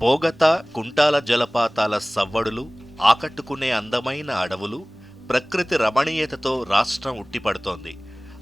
బోగత కుంటాల జలపాతాల సవ్వడులు ఆకట్టుకునే అందమైన అడవులు ప్రకృతి రమణీయతతో రాష్ట్రం ఉట్టిపడుతోంది.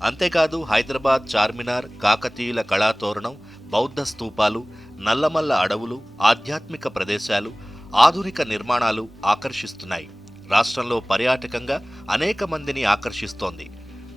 అంతేకాదు హైదరాబాద్ చార్మినార్ కాకతీయుల కళాతోరణం బౌద్ధ స్తూపాలు నల్లమల్ల అడవులు ఆధ్యాత్మిక ప్రదేశాలు ఆధునిక నిర్మాణాలు ఆకర్షిస్తున్నాయి. రాష్ట్రంలో పర్యాటకంగా అనేక మందిని ఆకర్షిస్తోంది.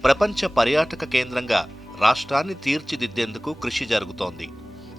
ప్రపంచ పర్యాటక కేంద్రంగా రాష్ట్రాన్ని తీర్చిదిద్దేందుకు కృషి జరుగుతోంది.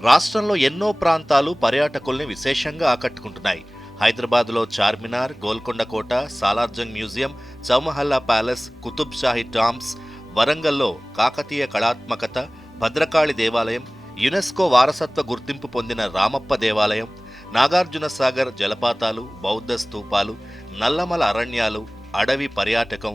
రాష్ట్రంలో ఎన్నో ప్రాంతాలు పర్యాటకుల్ని విశేషంగా ఆకట్టుకుంటున్నాయి. హైదరాబాద్లో చార్మినార్ గోల్కొండ కోట Salarjung museum Chowmahalla palace Qutb Shahi tombs వరంగల్లో కాకతీయ కళాత్మకత భద్రకాళి దేవాలయం యునెస్కో వారసత్వ గుర్తింపు పొందిన రామప్ప దేవాలయం నాగార్జున సాగర్ జలపాతాలు బౌద్ధ స్తూపాలు నల్లమల అరణ్యాలు అడవి పర్యాటకం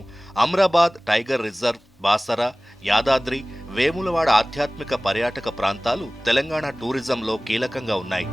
అమ్రాబాద్ టైగర్ రిజర్వ్ బాసరా యాదాద్రి వేములవాడ ఆధ్యాత్మిక పర్యాటక ప్రాంతాలు తెలంగాణ టూరిజంలో కీలకంగా ఉన్నాయి.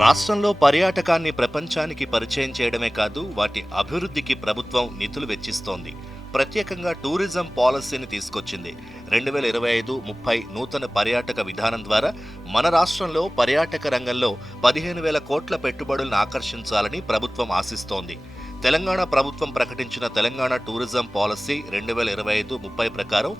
రాష్ట్రంలో పర్యాటకాన్ని ప్రపంచానికి పరిచయం చేయడమే కాదు వాటి అభివృద్ధికి ప్రభుత్వం నిధులు వెచ్చిస్తోంది. ప్రత్యేకంగా టూరిజం పాలసీని తీసుకొచ్చింది. రెండు వేల ఇరవై ఐదు ముప్పై నూతన పర్యాటక విధానం ద్వారా మన రాష్ట్రంలో పర్యాటక రంగంలో పదిహేను వేల కోట్ల పెట్టుబడులను ఆకర్షించాలని ప్రభుత్వం ఆశిస్తోంది. తెలంగాణ ప్రభుత్వం ప్రకటించిన తెలంగాణ టూరిజం పాలసీ రెండు వేల ఇరవై ఐదు ముప్పై ప్రకారం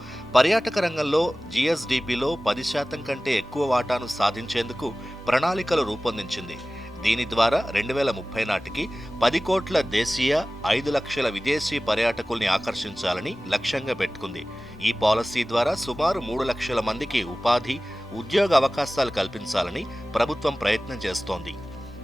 పర్యాటక రంగంలో జీఎస్డిపిలో పది శాతం కంటే ఎక్కువ వాటాను సాధించేందుకు ప్రణాళికలు రూపొందించింది. దీని ద్వారా రెండు వేల ముప్పై నాటికి పది కోట్ల దేశీయ ఐదు లక్షల విదేశీ పర్యాటకుల్ని ఆకర్షించాలని లక్ష్యంగా పెట్టుకుంది. ఈ పాలసీ ద్వారా సుమారు మూడు లక్షల మందికి ఉపాధి ఉద్యోగ అవకాశాలు కల్పించాలని ప్రభుత్వం ప్రయత్నం చేస్తోంది.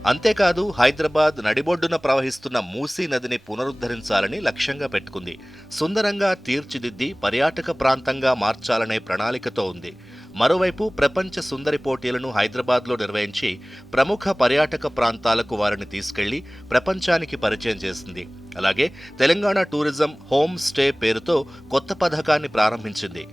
అంతేకాదు హైదరాబాద్ నడిబొడ్డున ప్రవహిస్తున్న మూసీ నదిని పునరుద్ధరించాలని లక్ష్యంగా పెట్టుకుంది. సుందరంగా తీర్చిదిద్ది పర్యాటక ప్రాంతంగా మార్చాలనే ప్రణాళికతో ఉంది. మరోవైపు ప్రపంచ సుందరి పోటీలను హైదరాబాద్లో నిర్వహించి ప్రముఖ పర్యాటక ప్రాంతాలకు వారిని తీసుకెళ్ళి ప్రపంచానికి పరిచయం చేసింది. అలాగే తెలంగాణ టూరిజం హోమ్ స్టే పేరుతో కొత్త పథకాన్ని ప్రారంభించింది.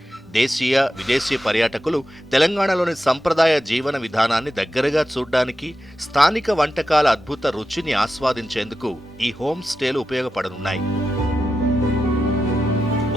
దేశీయ విదేశీ పర్యాటకులు తెలంగాణలోని సంప్రదాయ జీవన విధానాన్ని దగ్గరగా చూడ్డానికి స్థానిక వంటకాల అద్భుత రుచిని ఆస్వాదించేందుకు ఈ హోమ్ స్టేలు ఉపయోగపడనున్నాయి.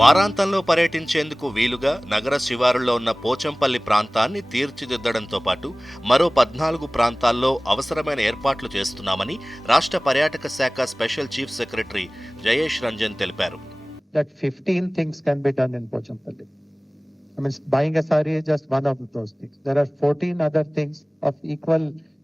వారాంతంలో పర్యటించేందుకు వీలుగా నగర శివారుల్లో ఉన్న పోచంపల్లి ప్రాంతాన్ని తీర్చిదిద్దడంతో పాటు మరో పద్నాలుగు ప్రాంతాల్లో అవసరమైన ఏర్పాట్లు చేస్తున్నామని రాష్ట్ర పర్యాటక శాఖ special chief secretary Jayesh Ranjan తెలిపారు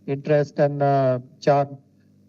interest and uh, charm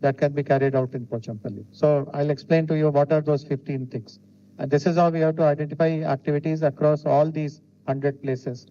that can be carried out in Pochampalli. So I'll explain to you what are those 15 things. And this is how we have to identify activities across all these 100 places.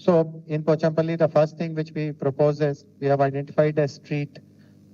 So in Pochampalli, the first thing which we propose is we have identified a street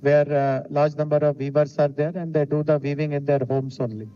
where a large number of weavers are there and they do the weaving in their homes only.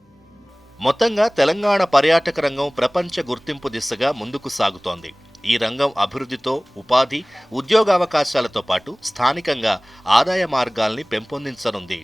మొత్తంగా తెలంగాణ పర్యాటక రంగం ప్రపంచ గుర్తింపు దిశగా ముందుకు సాగుతోంది ఈ రంగం అభివృద్ధితో ఉపాధి ఉద్యోగావకాశాలతో పాటు స్థానికంగా ఆదాయ మార్గాల్ని పెంపొందించనుంది